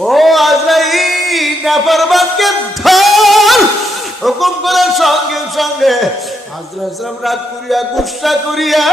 ও আজরাই নাফরমানকে ধর হুকুম করার সঙ্গে সঙ্গে রাগ করিয়া, গুসা করিয়া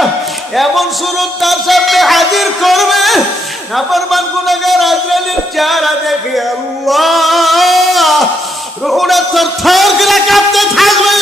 এমন সুরত তার সামনে হাজির করবে। কাঁপতে থাকবে।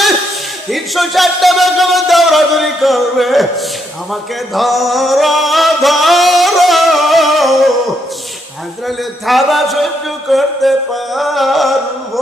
বেগমে দৌড়াদৌড়ি করবে। আমাকে ধর ধর। হাজরালে সহ্য করতে পারব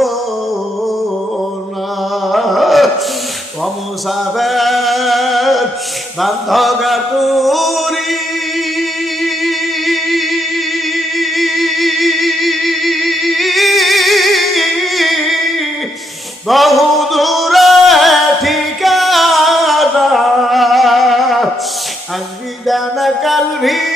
না। অমুসাবের বান্ধ গাটুরি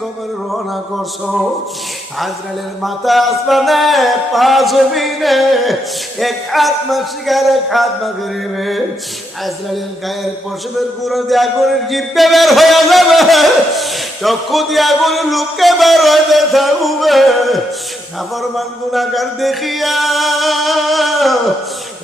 কবর রওনা করছ? হাজরালের মাথা আসমানে, পা জমিনে, এক হাত মা শিকার, এক হাত মা গরিবে। হাজরালের গায়ের পশমের গুঁড়ো দিয়ে আগুনের জিব্বে বের হয়ে যাবে। চক্ষু দিয়ে আগুন লুকে বের হয়ে থাকবে। আমার মান গুণাগার দেখিয়া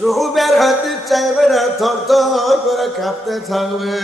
রুহু বের হাতে চাইবে না থর থর করে কাঁপতে থাকবে।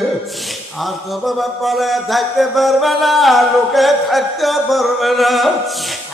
আর তো বাবা পরে থাকতে পারবে না, লোকে থাকতে পারবে না।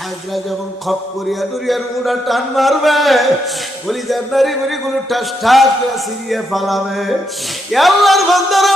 আজরা যখন খপ করিয়া দুরিয়া রুগুটা টান মারবে বলি যার নারী বলি গুলো ঠাস ঠাস করে সিরিয়ে ফালাবে। আল্লাহর বন্দর,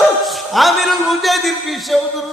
আমিরুল মুজাহিদিন বিশ্ব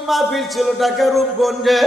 মাহফিল ছিল ঢাকা রূপগঞ্জে।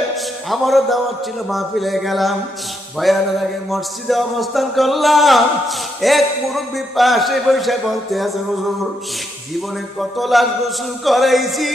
আমারও দাওয়াত ছিল, মাহফিলে গেলাম। বয়ানের আগে মসজিদে অবস্থান করলাম। এক মুরব্বী পাশে বসে বলতে আছে, হুজুর, জীবনে কত লাখ গোসল করাইছি।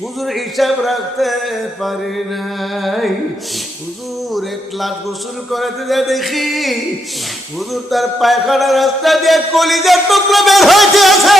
হুজুর, হিসাব রাখতে পারি নাই। হুজুর, এক লাখ গোসল করাতে যায় দেখি। হুজুর, তার পায়খানা রাস্তা দিয়ে কলিজার টুকরো বের হয়েছে, আছে।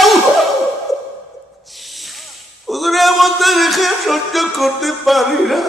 হুজুরের মধ্যে রেখে সহ্য করতে পারি না।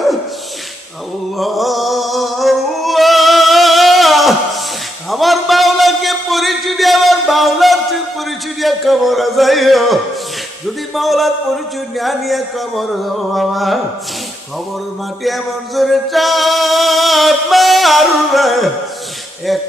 আমার বাউলাকে পরিচয় আমার বাউলার চেয়ে পরিচয় কবর যাইও। যদি মাওলার পরিচয় না নিয়ে কবর যাও বাবা, কবর মাটি এমন জোরে চাপ এক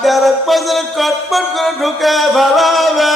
দিয়ে আর এক পাত্র কটপট করে ঢুকে ফেলাবে।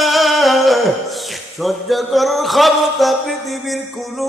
সহ্য করার ক্ষমতা পৃথিবীর কোনো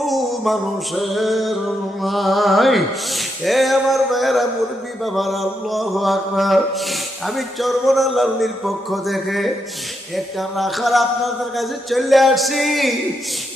মানুষের নাই। এ আমার ভাইয়েরা মুরবি বাবার, আল্লাহ আকবার। আমি চর্বনা লাল্লির পক্ষ থেকে একটা রাখার আপনাদের কাছে চলে আসছি।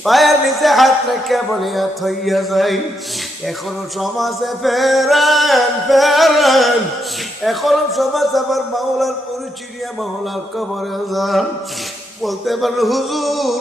পায়ের নিচে হাত রেখে বলিয়া থইয়া যাই। এখনও সমাজে ফেরেন ফেরেন। এখনও সমাজ আবার মাওলার পরিচিরিয়া মাওলার কবরে যান। বলতে পারল হুজুর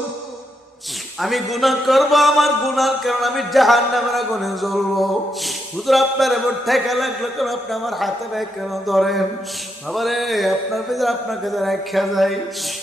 আমি গুণা করব আমার গুনার কারণ আমি জাহান নামের আগুনে জ্বলবো। হুজুর, আপনার এমন ঠেকা লাগল কেন? আপনি আমার হাতে ব্যাগ কেন ধরেন? বাবারে, আপনার আপনাকে রেখা। যায়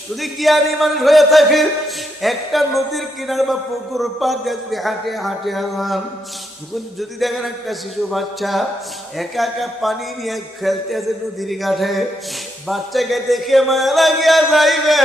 যদি জ্ঞানী মানুষ হয়ে থাকে, একটা নদীর কিনার বা পুকুর পার দিয়ে যদি হাঁটে হাঁটে যদি দেখেন একটা শিশু বাচ্চা একা একা পানি নিয়ে খেলতে আছে নদীর ঘাটে, বাচ্চাকে দেখে মায়া লাগিয়া যাইবে।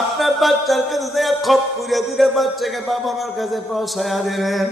আপনার বাচ্চার কাছে খপ করিয়া দিলে বাচ্চাকে বাবা মার কাছে পৌঁছায়া দেবেন।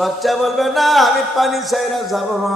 বাচ্চা বলবে, না, আমি পানি চাইরা যাব না।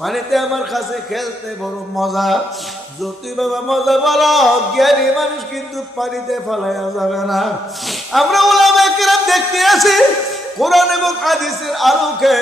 পানিতে আমার কাছে খেলতে বড় মজা। যদি বাবা মজা বলো, জ্ঞানী মানুষ কিন্তু পানিতে ফেলাইয়া যাবে না। আমরা কিরাম দেখতে আছি, কোরআন এবং হাদিসের আলোকে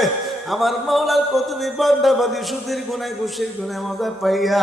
আমার মাওলার কতবি বান্দাবাদী সুধীর গুণায় ঘুষির গুনে মজা পাইয়া,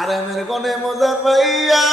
আরামের গুণে মজা পাইয়া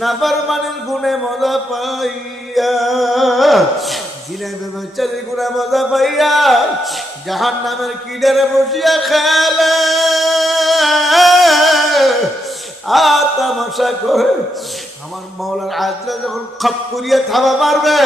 নাবার মানের গুণে মজা পাইয়া জিনে বেচারি গুণে মজা পাইয়া জাহান নামের কিডারে বসিয়া খেলে। আর তামাশা করে। আমার মাওলার আজরা যখন খপ করিয়া থাবা মারবে,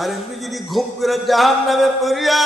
আর এমনি যদি ঘুম করে জাহান নামে পড়িয়া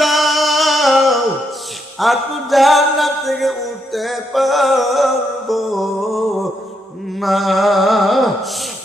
যাও, আর তো জাহান নাম থেকে উঠতে পারব না।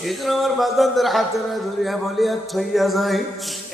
এই জন্য আমার বাজানদের হাতে ধরিয়া বলিয়া থইয়া যাই।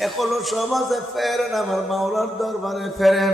এখনও সমাজে ফেরেন, আমার মাওলার দরবারে ফেরেন।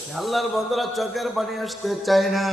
আল্লাহর বন্ধুরা চোখের পানি আসতে চায় না।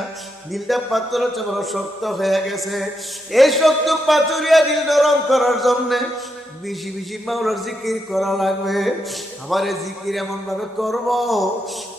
দিলটা পাথর হচ্ছে বড় শক্ত হয়ে গেছে। এই শক্ত পাথরিয়া দিল নরম করার জন্য বেশি বেশি মাওলার জিকির করা লাগবে। আবার এই জিকির এমন ভাবে করব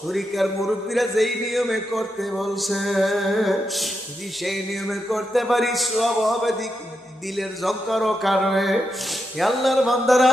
তরিকার মুরব্বীরা যেই নিয়মে করতে বলছে, যদি সেই নিয়মে করতে পারি সব হবে দিলের জঙ্কারও কারণে আল্লাহর বান্দারা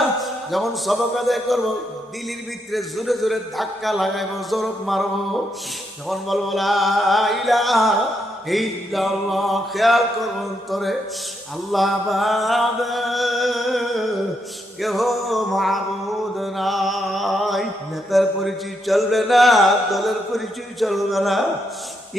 যখন সবক আদায় করব দিলির ভিতরে জোরে জোরে ধাক্কা লাগাইব জোরক মারব। যখন বলব খেয়াল করব অন্তরে। আল্লাহ কেহ মাহবুদ নাই। নেতার পরিচয় চলবে না, দলের পরিচয় চলবে না।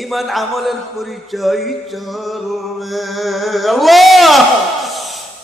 ইমান আমলের পরিচয় চলবে।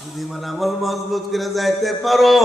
যদি ইমান আমল মজবুত করে যাইতে পারো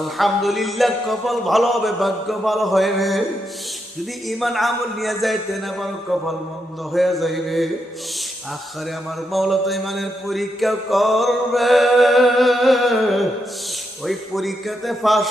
আলহামদুলিল্লাহ, কপাল ভালো হবে, ভাগ্য ভালো হবে যদি ইমান আমল নিয়ে যাইতে না পারো কপাল মন্দ হয়ে যাইবে আখারে আমার মাওলা তো ইমানের পরীক্ষা করবে। ওই পরীক্ষাতে ফাঁস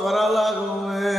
করা লাগবে।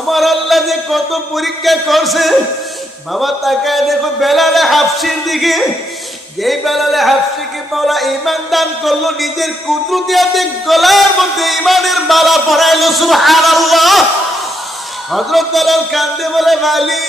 আমার আল্লাহ যে কত পরীক্ষা করছে, বাবা তাকায় দেখো বেলালে হাফসির দিকে। যেই বেলালে হাফসিকে মাওলা ইমান দান করল, নিজের কুদরতিয়াতে গলার মধ্যে ইমানের মালা পরাইলো, সুবহানাল্লাহ। হযরত বেলাল কান্দে বলে, মালিক,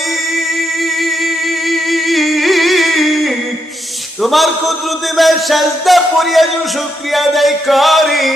তোমার কুদরতি ভাই সাজদা পড়িয়া যে শুক্রিয়া আদায় করি।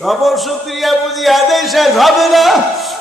খবর, শুক্রিয়া বুঝি আদায় শেষ হবে না।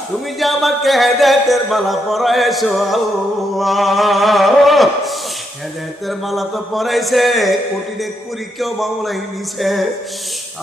তুমি যে আমাকে হেদায়তের মালা পরাইছো, আল্লাহ। হেদায়তের মালা তো পরাইছে কোটিনে কুড়ি কেউ মামলাই নিছে।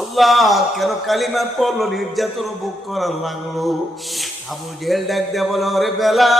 আল্লাহ, কেন কালিমা পড়ল, নির্যাতন বুক করার লাগল। আবু জেল ডাক দেয়া বলে, ওরে বেলা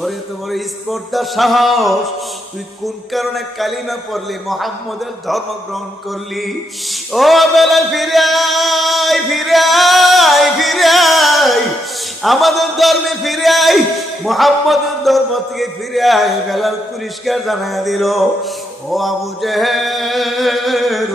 ওরে তোমার স্পর্ধা সাহস, তুই কোন কারণে কালিমা পড়লি, মোহাম্মদের ধর্ম গ্রহণ করলি? ও বেলাল, ফিরে আয় ফিরে আয় ফিরে আয়। আমাদের ধর্মে ফিরে আয় মোহাম্মদের ধর্ম থেকে ফিরে আয়, বেলাল পরিষ্কার জানাই দিল, ও আবু জেহেল,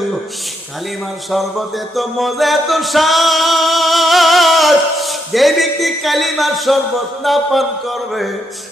কালিমার শরবত এত মজা স্বাদ। যে ব্যক্তি কালিমার শরবত না পান করবে,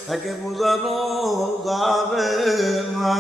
তাকে বোঝানো যাবে না।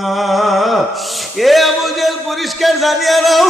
এ আবু জেল পরিষ্কার জানিয়ে নাও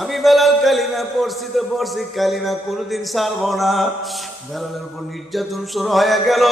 আমি বেলাল কালিমা পড়ছি তো পড়ছি, কালিমা কোনোদিন ছাড়বো না। বেলালের উপর নির্যাতন শুরু হয়ে গেল।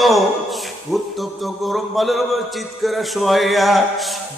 উত্তপ্ত গরম বালের উপর চিৎ করে শোয়াইয়া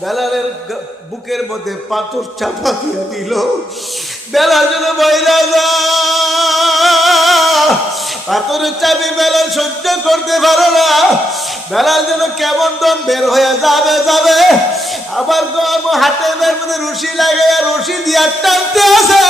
বেলালের বুকের মধ্যে পাথর চাপা দিয়ে দিল। বেলাল যেন বইরা যায়। পাথরের চাবি বেলাল সহ্য করতে পারো না। বেলাল যেন কেমন দম বের হয়ে যাবে যাবে। আবার গম হাতে মধ্যে রশি লাগে আর রশি দিয়া টানতে আছে।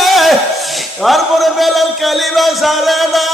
তারপরে বেলাল কালিমা সারে না।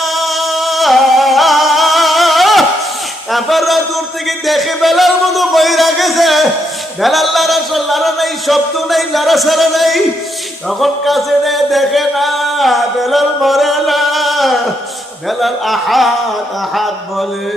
তারপর দূর থেকে দেখে বেলার মতো বই রাখেছে বেলাল লারা লারা নাই, শব্দ নাই, লারা সারা নাই। তখন কাছে দেখে না, বেলাল মরে না। বেলাল আহাত আহাত বলে,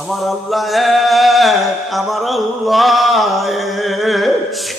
আমার আল্লাহ এক, আমার আল্লাহ।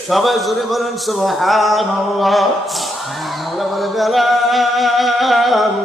সবাই জোরে বলেন সুবহান আল্লাহ বলে বেলাল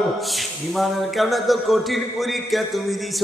ইমানের কারণে তো কঠিন পরীক্ষা তুমি দিছ।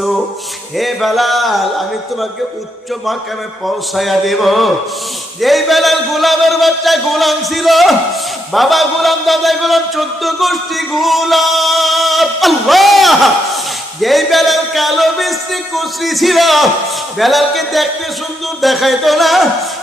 হে বেলাল, আমি তোমাকে উচ্চ মাকামে পৌঁছাইয়া দেব। যেই বেলাল গোলামের বাচ্চা গোলাম ছিল, বাবা গোলাম, দাদা গোলাম, চোদ্দ গোষ্ঠী গোলাম। আল্লাহ! যেই বেলাল কালো মিস্ত্রি কুশ্রী ছিল, বেলালকে দেখতে সুন্দর দেখাইতো না।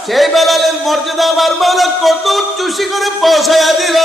সেই বেলালের মর্যাদা আমার মাওলা কত উচ্চসী করে পৌঁছাইয়া দিল।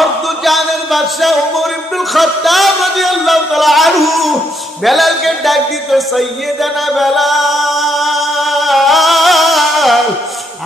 অর্ধ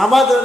আমাদের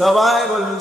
সবাই বলেন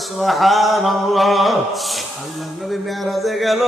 গেল।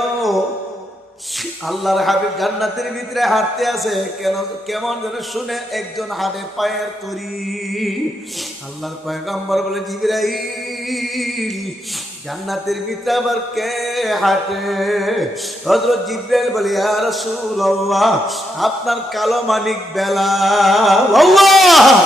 আল্লাহর হাবিব জান্নাতের ভিতরে হাঁটতে আছে, কেন, কেমন যেন শুনে একজন হাটে পায়ের তরি। আল্লাহর পয়গম্বর বলে, জিবরাইল, জান্নাতের ভিতরে আবার কে হাঁটে? হযরত জিবরাইল বলে, ইয়া রাসূলুল্লাহ, আপনার কালো মানিক বেলা আল্লাহ!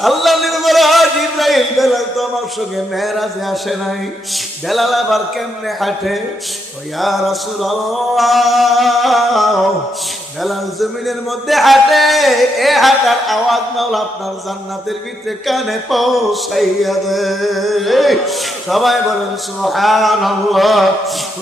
আল্লাহ বলে "ও জিবরাইল বেলাল তো আমার সঙ্গে মেরাজে আসে নাই। বেলাল আবার কেমনে হাঁটে? বেলাল জমিনের মধ্যে হাঁটে। এ হাঁটার আওয়াজ মাওলা আপনার জান্নাতের ভিতরে কানে পৌঁছাইয়া দে সবাই বলেন, সুবহানাল্লাহ।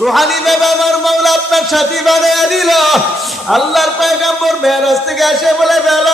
রুহানি বাবা আমার মাওলা আপনার সাথী বানিয়ে দিল। আল্লাহর পয়গম্বর মেরাজ থেকে এসে বলে, বেলাল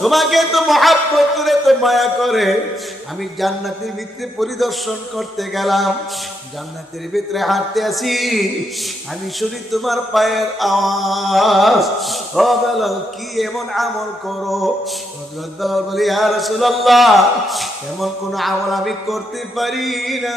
তোমাকে তো মহাব্বত করে তো মায়া করে। আমি জান্নাতের ভিতরে পরিদর্শন করতে গেলাম। জান্নাতের ভিতরে হাঁটতে আসি। আমি শুনি তোমার পায়ের আওয়াজ। ও বেলাল, কি এমন আমল করো? বলি, ইয়া রাসূলুল্লাহ, এমন কোন আমল আমি করতে পারি না।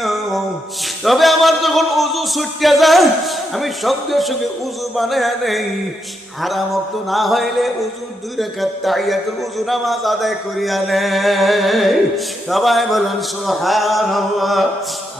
তবে আমার যখন উজু ছুটতে যায়, আমি সঙ্গে সঙ্গে উজু বানায় নেই। হারাম অক্ত না হইলে উজু দুই রেখার তাহিয়াতুল উজু নামাজ আদায় করিয়া নেই। সবাই বলেন, সুবহানাল্লাহ।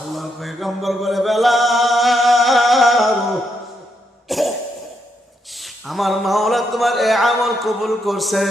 আল্লাহ পয়গম্বর বলে বেলাল আমার মাওলা তোমার এ আমল কবুল করছে,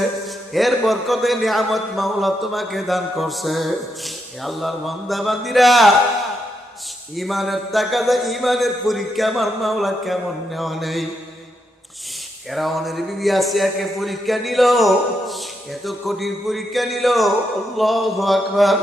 এর বরকতে নিয়ামত মাওলা তোমাকে দান করছে। আল্লাহর বান্দা বান্দিরা, ইমানের টাকা ইমানের পরীক্ষা আমার মাওলা কেমন নেওয়া নেই। ফেরাউনের বিবি আসিয়াকে পরীক্ষা নিল, এত কঠিন পরীক্ষা নিল, আল্লাহু আকবার।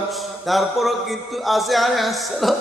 তারপরও কিন্তু আসে আরে আসসালাম।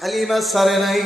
কালিমা সারে নাই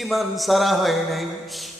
ইমান সারা হয় নাই।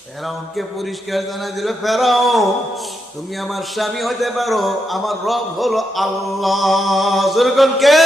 ফেরাউনকে পরিষ্কার জানা দিল ফেরাও তুমি আমার স্বামী হতে পারো, আমার রব হলো আল্লাহ। কে?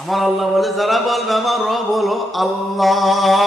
আমার আল্লাহ বলে, যারা বলবে, আমার রব হলো আল্লাহ।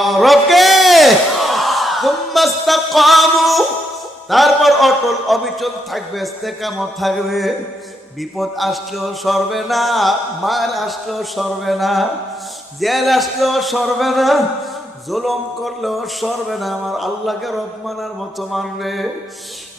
তারপর অটল অবিচল থাকবে, ইস্তেকামত থাকবে। বিপদ আসলেও সরবে না, মার আসলেও সরবে না, জেল আসলেও সরবে না, জুলুম করলেও সরবে না। আমার আল্লাহকে রব মানার মতো মানবে।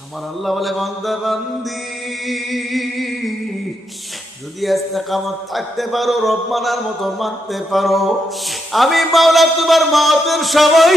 আমার আল্লাহ বলে, বান্দা, বান্দি, যদি ইস্তেকামত থাকতে পারো, রব মানার মতো মানতে পারো। আমি মাওলা তোমার মাতের সময়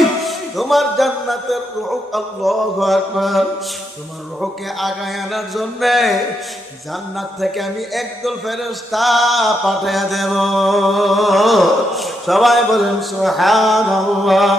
তোমার জান্নাতের রোহ আল্লাহ আকবার। তোমার রোহকে আগায় আনার জন্য জান্নাত থেকে আমি একদল ফেরস্তা পাঠিয়ে দেব। সবাই বলেন, সুবহানাল্লাহ।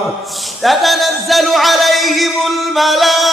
তাতানাজ্জালু আলাইহিমুল মালাইকা।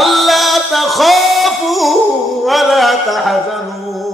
আল্লাহ তাখাফু ওয়া লা তাহজানু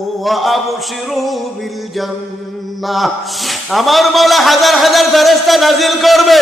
আমার মাওলা হাজার হাজার ফেরেশতা নাজিল করবে।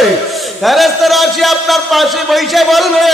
ফেরেশতারা আসি আপনার পাশে বসে বলবে,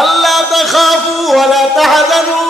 আল্লাহ তাখাফু ওয়ালা তাহজানু,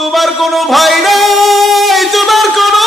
তোমার কোনো ভয় নাই, তোমার কোনো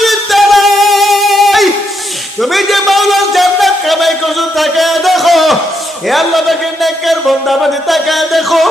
চিন্তা নাই। তুমি যে মাওলার জান্নাত কামাই করছ তাকে দেখো, হে আল্লাহ তাকে নেকের বন্দাবাদী তাকে দেখো,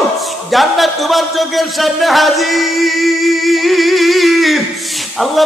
জান্নাত তোমার চোখের সামনে হাজির। আল্লাহ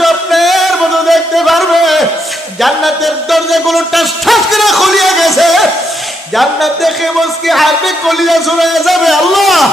স্বপ্নের মতো দেখতে পারবে। জান্নাতের করে গেছে। জান্নাত দেখে আল্লাহ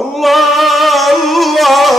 আল্লাহ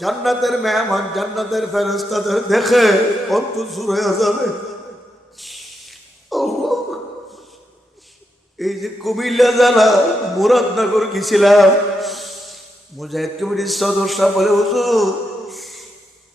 জান্নাতের মেহমান, জান্নাতের ফেরস্তাদের দেখে অন্তর শুরু হয়ে যাবে এই যে কুমিল্লা জেলা মুরাদনগর গেছিলাম মুজাহিদ কমিটির সদস্য বলে, হুজুর,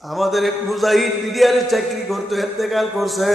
আমাদের এক মুজাহিদ মিডিয়ারে চাকরি করতো, এতেকাল করছে।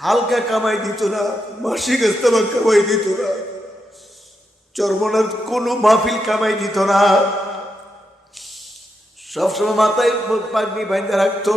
হালকা কামাই দিত না, মাসিক ইস্তেমা কামাই দিত না। চর্মনার কোনো মাহফিল কামাই দিত না। সবসময় মাথায় পাগনি বাইন্দা রাখতো,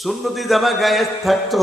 সুন্নতি জামা গায়ে থাকতো।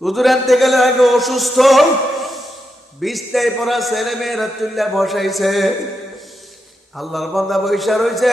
হুজুর আনতে গেলে আগে অসুস্থ, বিছনায় পড়া ছেলে মেয়েরা তুল্লা বসাইছে। আল্লাহর বান্দা বৈশা রয়েছে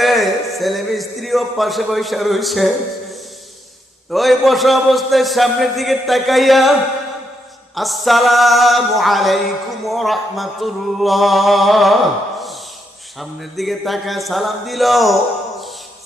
ছেলে স্ত্রীও পাশে বৈশা রয়েছে ওই বসা অবস্থায় সামনের দিকে তাকাইয়া, আসসালামু আলাইকুম রাহমাতুল্লাহ। সামনের দিকে তাকায় সালাম দিল।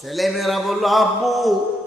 ছেলে মেয়েরা বলল, আব্বু,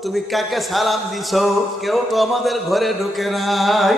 তুমি কাকে সালাম দিছ? কেউ তো আমাদের ঘরে ঢুকে নাই।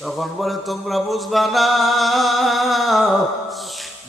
তখন বলে, তোমরা বুঝবা না।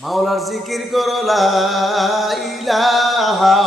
মাওলার জিকির করো ইলাহা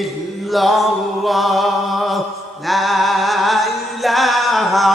ইল্লাল্লাহ, লা ইলাহা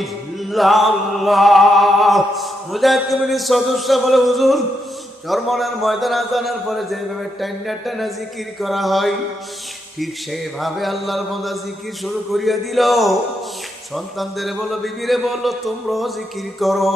ইল্লাল্লাহ। মুজাহিদ কমিটির সদস্য বলে, হুজুর, চরমনার ময়দান আজানের পরে যেভাবে টাইনা টানা জিকির করা হয়, ঠিক সেইভাবে আল্লাহর মজা জিকির শুরু করিয়া দিল। সন্তানদের বলো, বিবিরে বলল তোমরাও জিকির করো।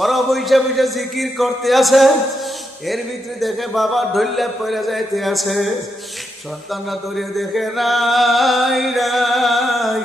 ওরা বৈশা বৈশা জিকির করতে আছে এর ভিতরে দেখে বাবা ঢল্লা পড়ে যাইতে আছে সন্তানরা দৌড়িয়ে দেখে, নাই নাই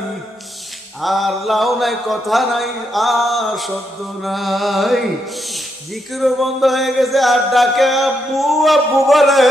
আর লাউ নাই, কথা নাই, আর শব্দ নাই। জিকিরও বন্ধ হয়ে গেছে, আর ডাকে, আব্বু আব্বু বলে।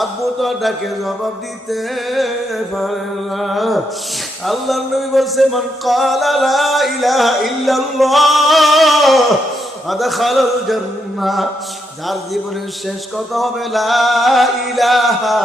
আব্বু তো ডাকে জবাব দিতে পারে না। আল্লাহ নবী বলছে, মান কালা লা ইলাহা ইল্লাল্লাহ, আদখালাল জান্নাহ। যার জীবনের শেষ কথা হবে, লা ইলাহা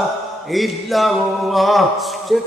সে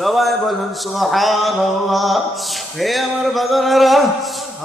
সবাই বলেন, সুবহানাল্লাহ। হে আমার বাজানারা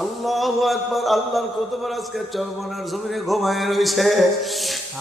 আল্লাহু আকবার, আল্লাহর কতবার আজকে চরমনার জমিনে ঘুমায় রইছে?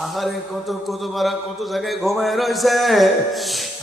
আহারে, কত, কতবার, কত জায়গায় ঘুমায় রইছে?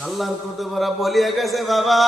আল্লাহর কতবার বলিয়া গেছে, বাবা,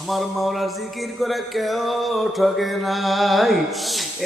আমার মাওলার জিকির করে কেউ ঠকে নাই।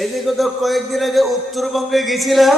এদিকে তো কয়েকদিন আগে উত্তরবঙ্গে গেছিলাম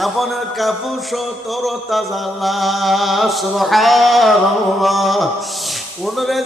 কাপনের কাপুর তর তাজা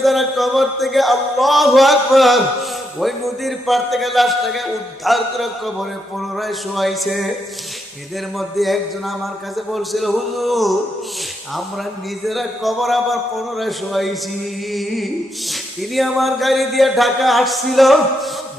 যারা কবর থেকে আল্লাহ আকবার। ওই নদীর পার থেকে লাশটাকে উদ্ধার করে কবরে পুনরায় শোয়াইছে। এদের মধ্যে একজন আমার কাছে বলছিল, হুজুর, আমরা নিজেরা কবর আবার পুনরায় শোয়াইছি। তিনি আমার গাড়ি দিয়ে ঢাকা আসছিল।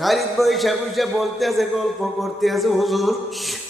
গাড়ির বৈশা বৈশা বলতে আছে, গল্প করতে আছে, হুজুর,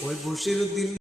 ওই বসির উদ্দিন